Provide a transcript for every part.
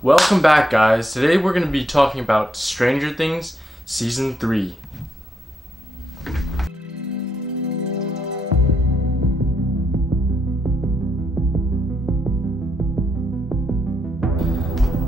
Welcome back, guys. Today we're going to be talking about Stranger Things Season 3.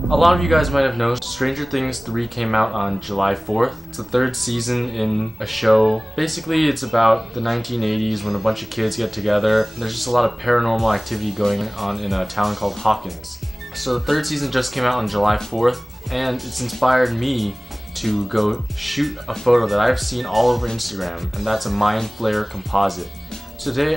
A lot of you guys might have known Stranger Things 3 came out on July 4th. It's the third season in a show. Basically, it's about the 1980s when a bunch of kids get together. There's just a lot of paranormal activity going on in a town called Hawkins. So the third season just came out on July 4th, and it's inspired me to go shoot a photo that I've seen all over Instagram, and that's a Mind Flayer composite. So today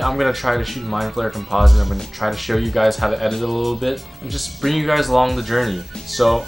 I'm to try to shoot Mind Flayer composite. I'm to try to show you guys how to edit a little bit and just bring you guys along the journey. So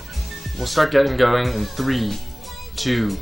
we'll start getting going in three, two,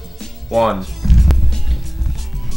one.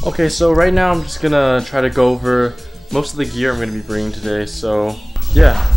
Okay, so right now I'm just to try to go over most of the gear I'm to be bringing today. So yeah.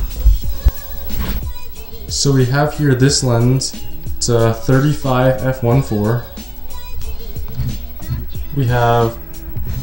So we have here this lens. It's a 35 f1.4. We have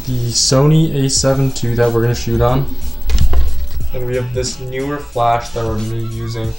the Sony a7 II that we're going to shoot on. And we have this Neewer flash that we're going to be using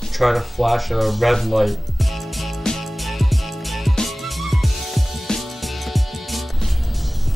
to try to flash a red light.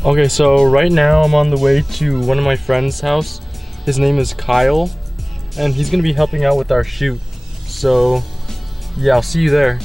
Okay, so right now I'm on the way to one of my friend's house. His name is Kyle, and he's going to be helping out with our shoot. So, yeah, I'll see you there.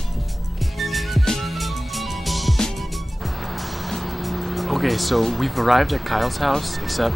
Okay, so we've arrived at Kyle's house, except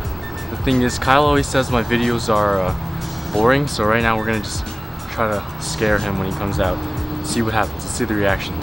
the thing is Kyle always says my videos are uh, boring, so right now we're gonna just try to scare him when he comes out. See what happens, let's see the reaction.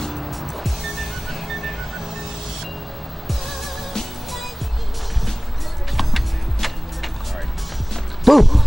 Boom!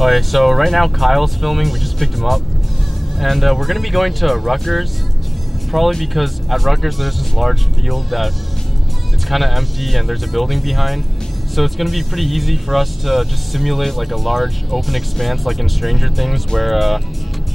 Okay, so right now Kyle's filming, we just picked him up. And uh, we're gonna be going to Rutgers probably because at Rutgers there's this large field that it's kind of empty and there's a building behind. So it's gonna be pretty easy for us to just simulate like a large open expanse like in Stranger Things where uh,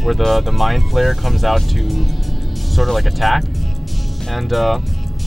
where the, the mind flayer comes out to sort of like attack. And uh,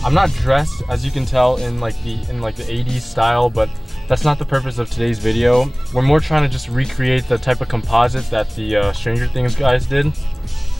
I'm not dressed as you can tell in like the in like the 80s style, but that's not the purpose of today's video. We're more trying to just recreate the type of composite that the uh, Stranger Things guys did.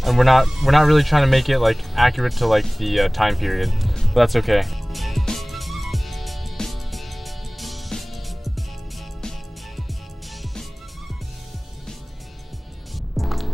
And we're not we're not really trying to make it like accurate to like the uh, time period. But that's okay.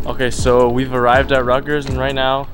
Okay so we've arrived at Rutgers and right now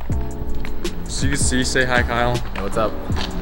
so you can see say hi Kyle. Hey, what's up?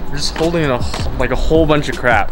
we're just holding a like a whole bunch of crap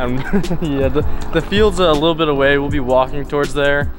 and yeah the, the field's a little bit away we'll be walking towards there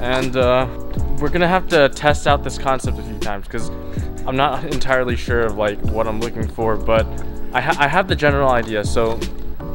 and uh we're gonna have to test out this concept a few times because I'm not entirely sure of like what I'm looking for, but I, ha I have the general idea, so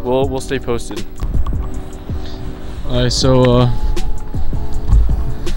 we'll we'll stay posted. Alright, so uh,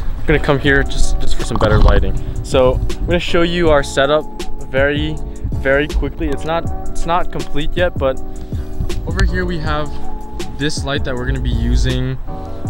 I'm gonna come here just just for some better lighting. So I'm gonna show you our setup very very quickly. It's not it's not complete yet, but over here we have this light that we're gonna be using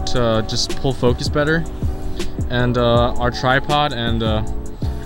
to just pull focus better and uh, our tripod and uh,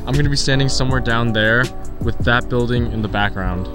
I'm gonna be standing somewhere down there with that building in the background.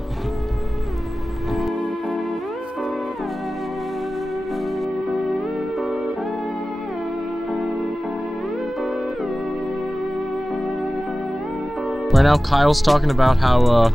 Right now Kyle's talking about how uh,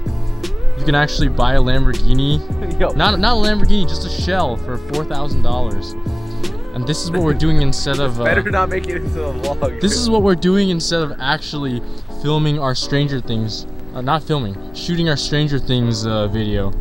you can actually buy a Lamborghini. Yo. Not, not a Lamborghini, just a shell for $4,000. And this is what we're doing instead of. Uh, Better not make it into a vlog. This is what we're doing instead of actually filming our Stranger Things. Uh, not filming, shooting our Stranger Things uh, video.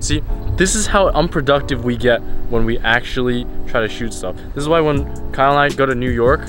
See, this is how unproductive we get when we actually try to shoot stuff. This is why when Kyle and I go to New York,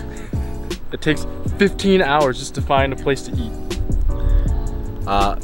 it takes 15 hours just to find a place to eat. Uh,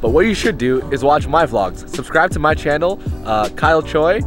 but what you should do is watch my vlogs. Subscribe to my channel, uh, Kyle Choi.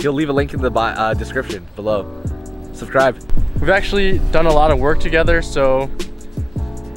He'll leave a link in the uh, description below. Subscribe. We've actually done a lot of work together, so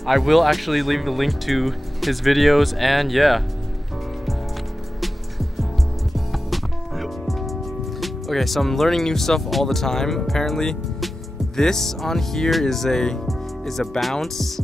I will actually leave a link to his videos and yeah. Okay, so I'm learning new stuff all the time. Apparently, this on here is a is a bounce,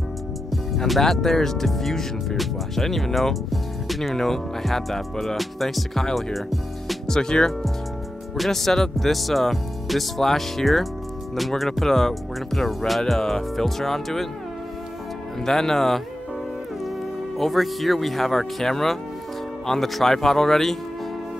and that there is diffusion for your flash. I didn't even know, didn't even know I had that, but uh, thanks to Kyle here. So here, we're gonna set up this uh, this flash here, and then we're gonna put a we're gonna put a red uh, filter onto it, and then uh, over here we have our camera on the tripod already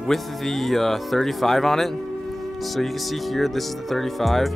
with the uh, 35 on it. So you can see here, this is the 35.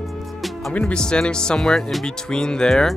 I'm gonna be standing somewhere in between there,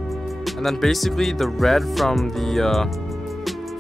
and then basically the red from the uh,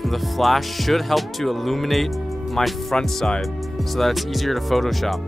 from the flash should help to illuminate my front side so that it's easier to Photoshop.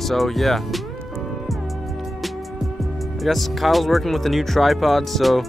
So yeah. I guess Kyle's working with a new tripod, so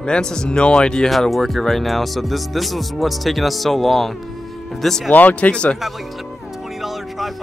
Mance has no idea how to work it right now, so this this is what's taking us so long. If this Yeah, vlog takes a like a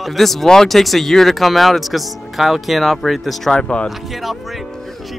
if this vlog takes a year to come out, it's because Kyle can't operate this tripod. I can't operate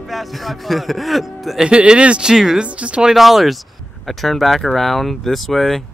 your tripod. it it is cheap. It's just twenty dollars. I turn back around this way.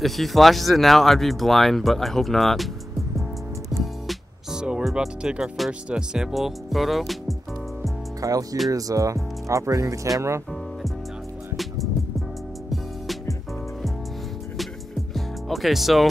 If he flashes it now, I'd be blind, but I hope not. So we're about to take our first uh, sample photo. Kyle here is uh, operating the camera. Okay, so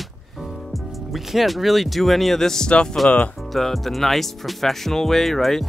we can't really do any of this stuff uh, the the nice professional way, right?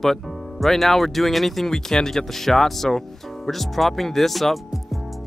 But right now we're doing anything we can to get the shot. So we're just propping this up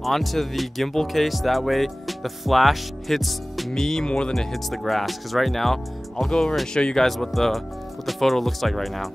onto the gimbal case. That way the flash hits me more than it hits the grass. Because right now, I'll go over and show you guys what the what the photo looks like right now.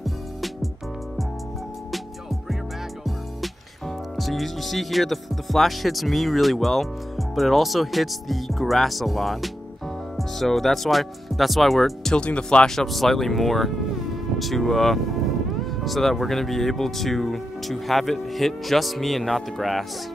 Yo, bring your back over. So you, you see here, the, the flash hits me really well, but it also hits the grass a lot. So that's why that's why we're tilting the flash up slightly more to uh, so that we're gonna be able to to have it hit just me and not the grass.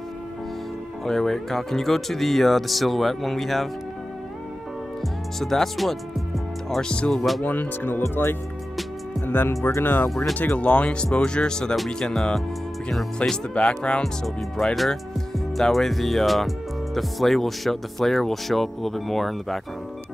Okay, wait, Kyle, can you go to the uh, the silhouette one we have? So that's what our silhouette one is gonna look like, and then we're gonna we're gonna take a long exposure so that we can uh, we can replace the background so it'll be brighter. That way the uh, the flayer will show the flayer will show up a little bit more in the background.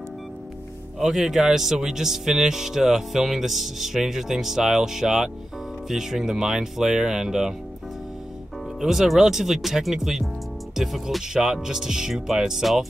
Okay, guys, so we just finished uh, filming this Stranger Things style shot featuring the Mind Flayer, and uh, it was a relatively technically difficult shot just to shoot by itself.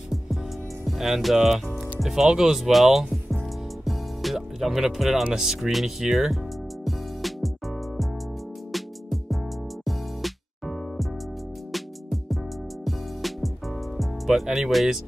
And uh, if all goes well, I'm gonna put it on the screen here. But anyways,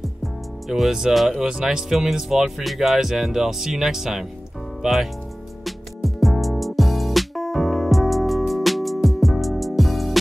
it was uh, it was nice filming this vlog for you guys, and I'll see you next time. Bye.